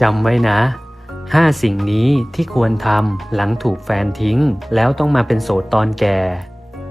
จำไว้นะ 5 สิ่งนี้ที่ควรทำหลังถูกแฟนทิ้ง แล้วต้องมาเป็นโสดตอนแก่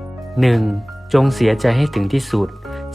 1. จงเสียใจให้ถึงที่สุด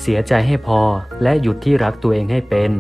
เสียใจให้พอและหยุดที่รักตัวเองให้เป็น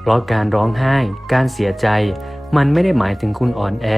เพราะการร้องไห้ การเสียใจ มันไม่ได้หมายถึงคุณอ่อนแอ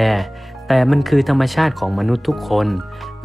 แต่มันคือธรรมชาติของมนุษย์ทุกคน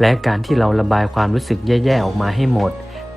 และการที่เราระบายความรู้สึกแย่ๆออกมาให้หมด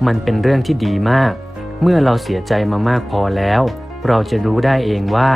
มันเป็นเรื่องที่ดีมาก เมื่อเราเสียใจมามากพอแล้ว เราจะรู้ได้เองว่า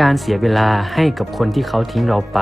การเสียเวลาให้กับคนที่เขาทิ้งเราไป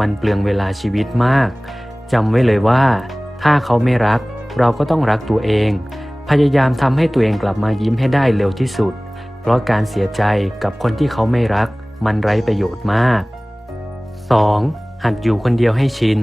มันเปลืองเวลาชีวิตมากจำไว้เลยว่า ถ้าเขาไม่รัก เราก็ต้องรักตัวเอง พยายามทำให้ตัวเองกลับมายิ้มให้ได้เร็วที่สุด เพราะการเสียใจกับคนที่เขาไม่รัก มันไร้ประโยชน์มาก 2. หัดอยู่คนเดียวให้ชิน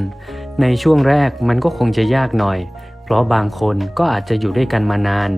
ในช่วงแรกมันก็คงจะยากหน่อย เพราะบางคนก็อาจจะอยู่ด้วยกันมานาน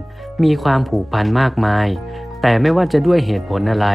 มีความผูกพันมากมาย แต่ไม่ว่าจะด้วยเหตุผลอะไร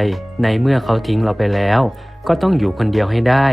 ในเมื่อเขาทิ้งเราไปแล้ว ก็ต้องอยู่คนเดียวให้ได้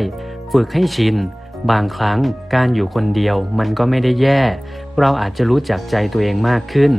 ฝึกให้ชิน บางครั้งการอยู่คนเดียวมันก็ไม่ได้แย่ เราอาจจะรู้จักใจตัวเองมากขึ้น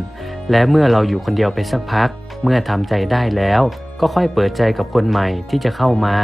และเมื่อเราอยู่คนเดียวไปสักพัก เมื่อทำใจได้แล้ว ก็ค่อยเปิดใจกับคนใหม่ที่จะเข้ามา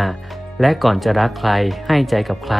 และก่อนจะรักใครให้ใจกับใคร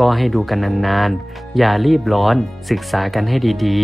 ก็ให้ดูกันนานๆ อย่ารีบร้อนศึกษากันให้ดี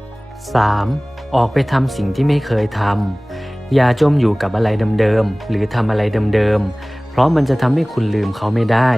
ๆ 3. ออกไปทำสิ่งที่ไม่เคยทำ อย่าจมอยู่กับอะไรเดิมๆ หรือทำอะไรเดิมๆ เพราะมันจะทำให้คุณลืมเขาไม่ได้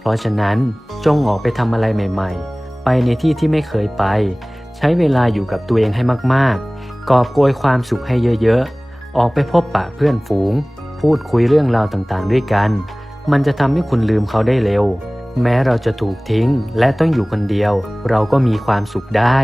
เพราะฉะนั้นจงออกไปทำอะไรใหม่ๆ ไปในที่ที่ไม่เคยไป ใช้เวลาอยู่กับตัวเองให้มากๆ กอบโกยความสุขให้เยอะๆ ออกไปพบปะเพื่อนฝูง พูดคุยเรื่องราวต่างๆ ด้วยกัน มันจะทำให้คุณลืมเขาได้เร็ว แม้เราจะถูกทิ้งและต้องอยู่คนเดียว เราก็มีความสุขได้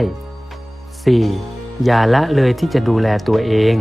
4. อย่าละเลยที่จะดูแลตัวเอง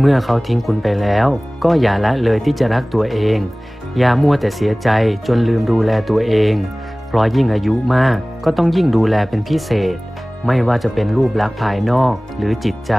เมื่อเขาทิ้งคุณไปแล้ว ก็อย่าละเลยที่จะรักตัวเอง อย่ามัวแต่เสียใจจนลืมดูแลตัวเอง เพราะยิ่งอายุมากก็ต้องยิ่งดูแลเป็นพิเศษ ไม่ว่าจะเป็นรูปลักษณ์ภายนอกหรือจิตใจ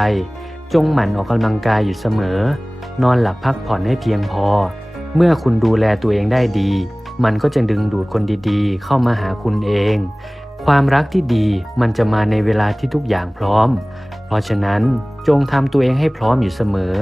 จงหมั่นออกกำลังกายอยู่เสมอ นอนหลับพักผ่อนให้เพียงพอ เมื่อคุณดูแลตัวเองได้ดี มันก็จะดึงดูดคนดีๆ เข้ามาหาคุณเอง ความรักที่ดีมันจะมาในเวลาที่ทุกอย่างพร้อม เพราะฉะนั้นจงทำตัวเองให้พร้อมอยู่เสมอ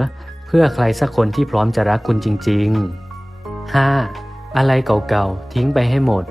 เพื่อใครสักคนที่พร้อมจะรักคุณจริง ๆ 5. อะไรเก่าๆ ทิ้งไปให้หมด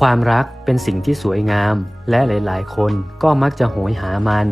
ความรักเป็นสิ่งที่สวยงาม และหลายๆ คนก็มักจะโหยหามัน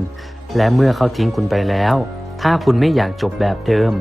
และเมื่อเขาทิ้งคุณไปแล้ว ถ้าคุณไม่อยากจบแบบเดิม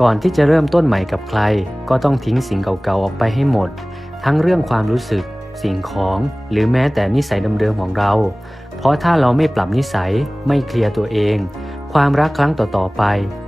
ก่อนที่จะเริ่มต้นใหม่กับใคร ก็ต้องทิ้งสิ่งเก่าๆออกไปให้หมด ทั้งเรื่องความรู้สึก สิ่งของ หรือแม้แต่นิสัยเดิมๆของเรา เพราะถ้าเราไม่ปรับนิสัยไม่เคลียร์ตัวเอง ความรักครั้งต่อๆไป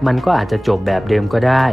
มันก็อาจจะจบแบบเดิมก็ได้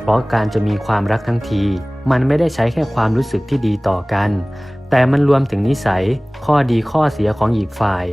เพราะการจะมีความรักทั้งที มันไม่ได้ใช้แค่ความรู้สึกที่ดีต่อกัน แต่มันรวมถึงนิสัย ข้อดีข้อเสียของอีกฝ่าย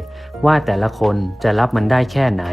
ว่าแต่ละคนจะรับมันได้แค่ไหน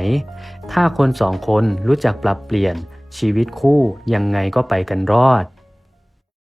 ถ้าคนสองคนรู้จักปรับเปลี่ยนชีวิตคู่ยังไงก็ไปกันรอด